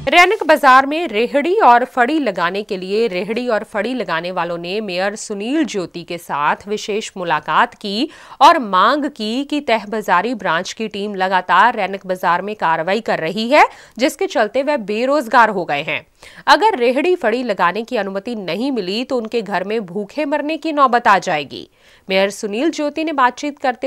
रैनक बाज़ार में रेहड़ी और फड़ी लगाने के लिए रेहड़ी और फड़ी लगाने वालों ने मेयर सुनील ज्योति के साथ विशेष मुलाकात की और मांग की कि तह बाजारी ब्रांच की टीम लगातार रैनक बाज़ार में कार्रवाई कर रही है, जिसके चलते वह बेरोजगार हो गए हैं। अगर रेहड़ी फड़ी लगाने की अनुमति नहीं मिली तो उनके घर में भूखे मरने की नौबत आ जाएगी। मेयर सुनील ज्योति ने बातचीत करते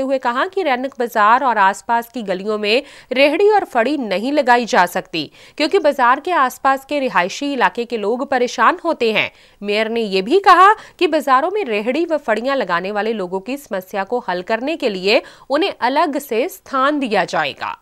हुए कहा कि रैनक बाज़ार और आसपास की गलियों में रेहड़ी और फड़ी नहीं लगाई जा सकती, क्योंकि बाज़ार के आसपास के रिहायशी इलाके के लोग परेशान होते हैं मेयर ने यह भी कहा कि बाजारों में रेहड़ी व फड़ियां लगाने वाले लोगों की समस्या को हल करने के लिए उन्हें अलग से स्थान दिया जाएगा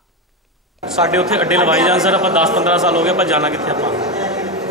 ਸਾਡੇ ਉੱਥੇ ਅੱਡੇ ਲਵਾਏ ਜਾਣ ਸਰ ਆਪਾਂ 10-15 ਸਾਲ ਹੋ ਗਏ ਆਪਾਂ ਜਾਣਾ ਕਿੱਥੇ ਆਪਾਂ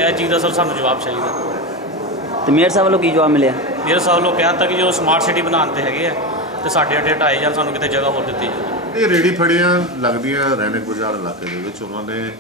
ਇਹ ਚੀਜ਼ ਦਾ ਸਰ ਸਾਨੂੰ ਜਵਾਬ ਚਾਹੀਦਾ ਤੇ ਮੇਅਰ ਸਾਹਿਬ ਵੱਲੋਂ ਕੀ ਜਵਾਬ ਮਿਲਿਆ ਮੇਰੇ ਸਾਹਿਬ ਲੋਕ ਕਹਿਤਾ ਕਿ ਜਦੋਂ ਸਮਾਰਟ ਸਿਟੀ ਬਣਾਉਣ ਤੇ ਹੈਗੇ ਆ ਤੇ ਸਾਡੇ ਅੱਡੇ ਹਟਾਏ ਜਾਣ ਸਾਨੂੰ ਕਿਤੇ ਜਗ੍ਹਾ ਹੋਰ ਦਿੱਤੀ ਜਾਵੇ ਇਹ ਰੇੜੀ ਫੜੀਆਂ ਲੱਗਦੀਆਂ ਰੈਨਕ ਬਾਜ਼ਾਰ ਇਲਾਕੇ ਦੇ ਵਿੱਚ ਉਹਨਾਂ ਨੇ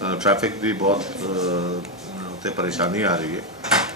ਟ੍ਰੈਫਿਕ ਦੀ ਬਹੁਤ ਅ, ਉੱਥੇ ਪਰੇਸ਼ਾਨੀ ਆ ਰਹੀ ਹੈ।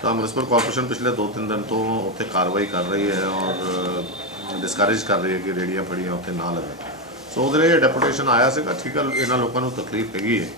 ਤਾਂ ਮਿਊਨਿਸਪਲ ਕਾਰਪੋਰੇਸ਼ਨ ਪਿਛਲੇ 2-3 ਦਿਨ ਤੋਂ ਉੱਥੇ ਕਾਰਵਾਈ ਕਰ ਰਹੀ ਹੈ ਔਰ ਡਿਸਕਰੇਜ ਕਰ ਰਹੀ ਹੈ ਕਿ ਰੇੜੀਆਂ ਫੜੀਆਂ ਉੱਥੇ ਨਾ ਲੱਗਣ ਸੋ ਉਹਦੇ ਲਈ ਡੈਪੂਟੇਸ਼ਨ ਆਇਆ ਸੀਗਾ। ਠੀਕ ਹੈ ਇਹਨਾਂ ਲੋਕਾਂ ਨੂੰ ਤਕਲੀਫ ਹੈਗੀ ਹੈ।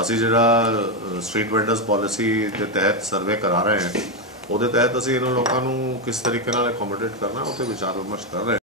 ਅਸੀਂ ਜਿਹੜਾ ਸਟਰੀਟ ਵੈਂਡਰਸ ਪਾਲਿਸੀ ਦੇ ਤਹਿਤ ਸਰਵੇ ਕਰਾ ਰਹੇ ਹਾਂ ਉਹਦੇ ਤਹਿਤ ਅਸੀਂ ਇਹਨਾਂ ਲੋਕਾਂ ਨੂੰ ਕਿਸ ਤਰੀਕੇ ਨਾਲ ਅਕੋਮੋਡੇਟ ਕਰਨਾ ਉਹ ਤੇ ਵਿਚਾਰ ਵਿਮਰਸ਼ ਕਰ ਰਹੇ